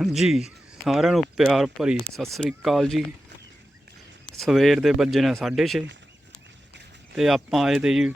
ਹਾਂਜੀ ਸਾਰਿਆਂ ਨੂੰ ਪਿਆਰ ਭਰੀ ਸਤਿ ਸ੍ਰੀ ਅਕਾਲ ਜੀ। ਸਵੇਰ ਦੇ ਵੱਜੇ ਨੇ 6:30 ਤੇ ਆਪਾਂ ਆਏ ਤੇ ਜੀ,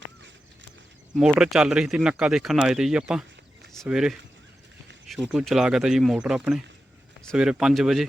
ਮੋਟਰ ਚੱਲ ਰਹੀ ਸੀ, ਨੱਕਾ ਦੇਖਣ ਆਏ ਤੇ ਜੀ ਆਪਾਂ। ਸਵੇਰੇ ਛੋਟੂ ਚਲਾ ਗਿਆ ਤਾਂ ਜੀ ਮੋਟਰ ਆਪਣੇ, ਸਵੇਰੇ 5 ਵਜੇ।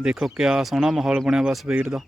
ਦੇਖੋ ਕਿਆ ਸੋਹਣਾ ਮਾਹੌਲ ਬਣਿਆ ਵਾ ਸਵੇਰ ਦਾ।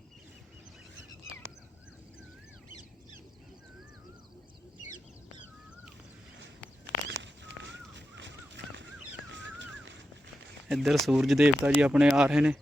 ਇੱਧਰ ਸੂਰਜ ਦੇਵਤਾ ਜੀ ਆਪਣੇ ਆ ਰਹੇ ਨੇ।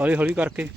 ਹੌਲੀ ਹੌਲੀ ਕਰਕੇ।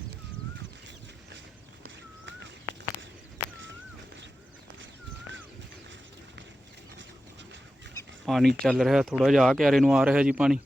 ਪਾਣੀ ਚੱਲ ਰਿਹਾ ਥੋੜਾ ਜਿਹਾ ਆ ਕਿਆਰੇ ਨੂੰ ਆ ਰਿਹਾ ਜੀ ਪਾਣੀ।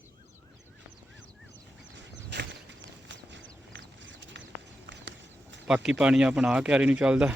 ਬਾਕੀ ਪਾਣੀ ਆਪਣਾ ਆ ਕਿਆਰੇ ਨੂੰ ਚੱਲਦਾ।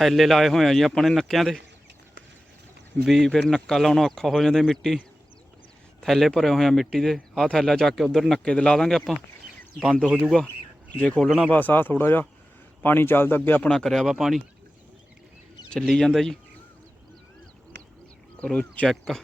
ਥੈਲੇ ਲਾਏ ਹੋਏ ਆ ਜੀ ਆਪਣੇ ਨੱਕਿਆਂ ਦੇ। ਵੀ ਫਿਰ ਨੱਕਾ ਲਾਉਣਾ ਔਖਾ ਹੋ ਜਾਂਦਾ ਮਿੱਟੀ। ਥੈਲੇ ਭਰੇ ਹੋਏ ਆ ਮਿੱਟੀ ਦੇ। ਆਹ ਥੈਲਾ ਚੱਕ ਕੇ ਉਧਰ ਨੱਕੇ ਤੇ ਲਾ ਦਾਂਗੇ ਆਪਾਂ। ਬੰਦ ਹੋ ਜਾਊਗਾ। ਜੇ ਖੋਲਣਾ ਬਸ ਆਹ ਥੋੜਾ ਜਿਹਾ। ਪਾਣੀ ਚੱਲਦਾ ਅੱਗੇ ਆਪਣਾ ਕਰਿਆ ਵਾ ਪਾਣੀ। ਚੱਲੀ ਜਾਂਦਾ ਜੀ। ਕਰੋ ਚੈੱਕ।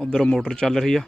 ਉਧਰ ਮੋਟਰ ਚੱਲ ਰਹੀ ਆ।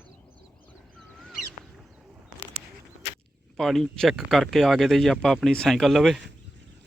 ਪਾਣੀ ਚੈੱਕ ਕਰਕੇ ਆ ਗਏ ਤੇ ਜੀ ਆਪਾਂ ਆਪਣੀ ਸਾਈਕਲ ਲਵੇ।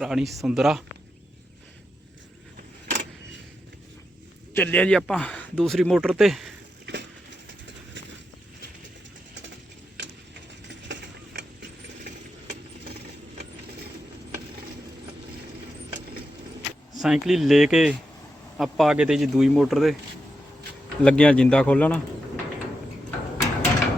ਰਾਣੀ ਸੁੰਦਰਾ। ਚੱਲਿਆ ਜੀ ਆਪਾਂ ਦੂਸਰੀ ਮੋਟਰ ਤੇ। ਸਾਈਕਲੀ ਲੈ ਕੇ ਆਪਾਂ ਆ ਗਏ ਤੇ ਜੀ ਦੂਈ ਮੋਟਰ ਤੇ ਲੱਗਿਆ ਜਿੰਦਾ ਖੋਲਣ।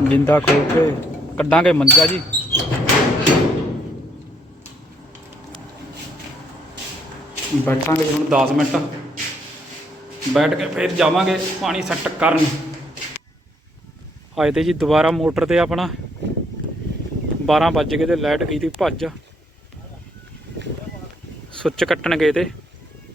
ਜਿੰਦਾ ਖੋਲ ਕੇ ਕੱਢਾਂਗੇ ਮੰਜਾ ਜੀ। ਬੈਠਾਂਗੇ ਜੀ ਹੁਣ 10 ਮਿੰਟ। ਬੈਠ ਕੇ ਫਿਰ ਜਾਵਾਂਗੇ, ਪਾਣੀ ਸੈੱਟ ਕਰਨ। ਆਏ ਤੇ ਜੀ ਦੁਬਾਰਾ ਮੋਟਰ ਤੇ ਆਪਣਾ। 12 ਵੱਜ ਗਏ ਤੇ ਲਾਈਟ ਗਈ ਤੀ ਭੱਜ। ਸੁੱਚ ਕੱਟਣ ਗਏ ਤੇ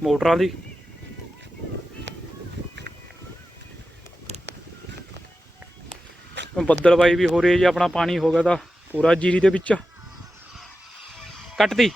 ਮੋਟਰਾਂ ਦੀ। ਬੱਦਲਬਾਈ ਵੀ ਹੋ ਰਹੀ ਹੈ ਜੀ, ਆਪਣਾ ਪਾਣੀ ਹੋ ਗਿਆ ਤਾਂ ਪੂਰਾ ਜੀਰੀ ਦੇ ਵਿੱਚ। ਕੱਟਦੀ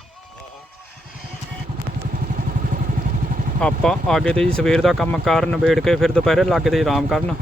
ਆਪਾਂ ਆਗੇ ਤੇ ਜੀ ਸਵੇਰ ਦਾ ਕੰਮ ਕਾਰ ਨਿਬੇੜ ਕੇ ਫਿਰ ਦੁਪਹਿਰੇ ਲੱਗ ਤੇ ਆਰਾਮ ਕਰਨ।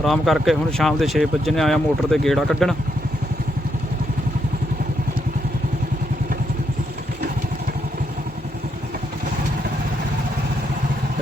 ਆਰਾਮ ਕਰਕੇ ਹੁਣ ਸ਼ਾਮ ਦੇ 6 ਵਜੇ ਨੇ ਆਇਆ ਮੋਟਰ ਤੇ ਗੇੜਾ ਕੱਢਣ।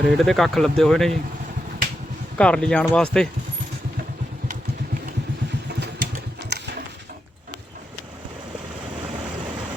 ਰੇਡ ਦੇ ਕੱਖ ਲੱਦੇ ਹੋਏ ਨੇ ਜੀ, ਘਰ ਲਿਜਾਣ ਵਾਸਤੇ।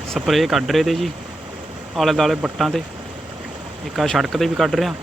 ਸਪਰੇਅ ਕੱਢ ਰਹੇ ਤੇ ਜੀ, ਆਲੇ ਦਾਲੇ ਬੱਟਾਂ ਤੇ। ਇੱਕ ਆ ਸੜਕ ਤੇ ਵੀ ਕੱਢ ਰਿਹਾ।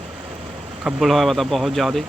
ਖੱਬਲ ਹੋਇਆ ਵਾ ਤਾਂ ਬਹੁਤ ਜ਼ਿਆਦਾ।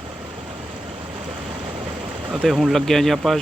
ਅਤੇ ਹੁਣ ਲੱਗਿਆ ਜੀ ਆਪਾਂ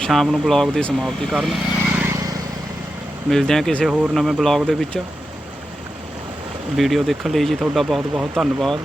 ਸ਼ਾਮ ਨੂੰ ਬਲੌਗ ਦੀ ਸਮਾਪਤੀ ਕਰਨ। ਮਿਲਦੇ ਹਾਂ ਕਿਸੇ ਹੋਰ ਨਵੇਂ ਬਲੌਗ ਦੇ ਵਿੱਚ। ਵੀਡੀਓ ਦੇਖਣ ਲਈ ਜੀ ਤੁਹਾਡਾ ਬਹੁਤ ਬਹੁਤ ਧੰਨਵਾਦ।